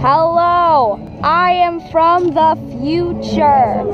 Hello, I am from the future.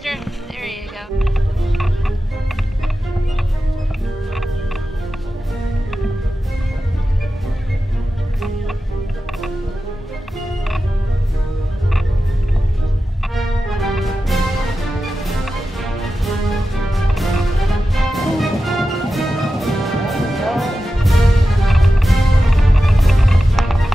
There you go.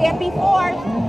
You. Say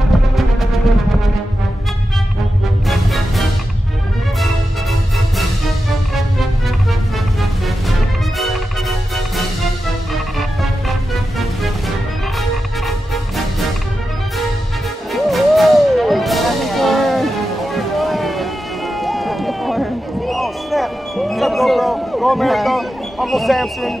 go bro? Go America! Uncle Samson.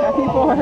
Happy Fourth.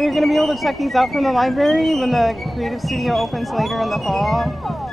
You're going to be able to check these out from the library when the Creative Studio opens later in the fall.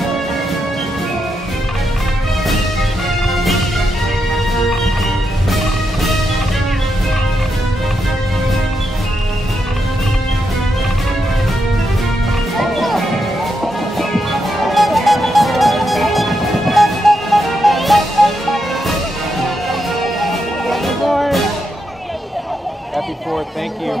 happy for. Thank you.